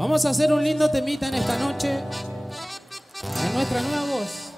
Vamos a hacer un lindo temita en esta noche, en nuestra nueva voz.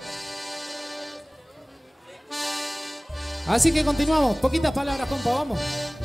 Así que continuamos, poquitas palabras, compa, vamos.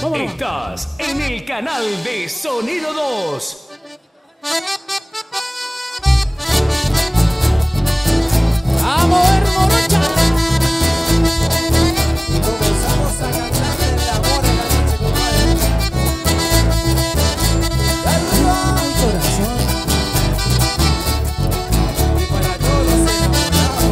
vamos Estás en el canal de Sonido 2.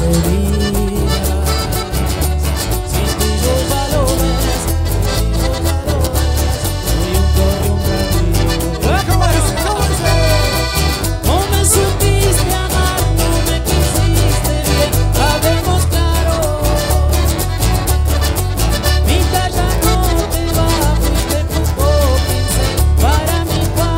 De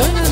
Sana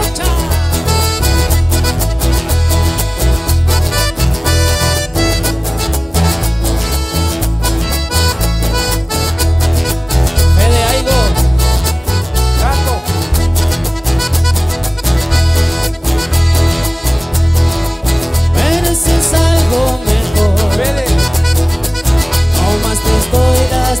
las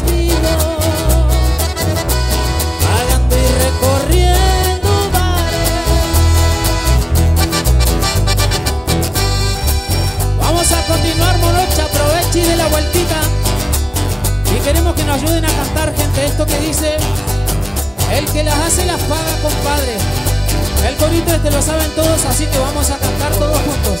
saben todos, así que vamos a cantar todos juntos.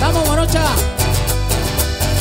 ¡Vamos, morocha!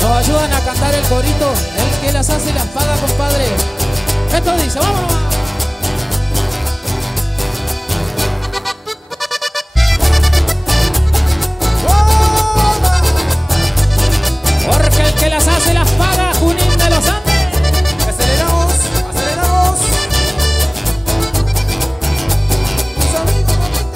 Nos ayudan a cantar el corito, el que las hace las paga, compadre. Esto dice, vámonos.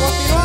Continuar.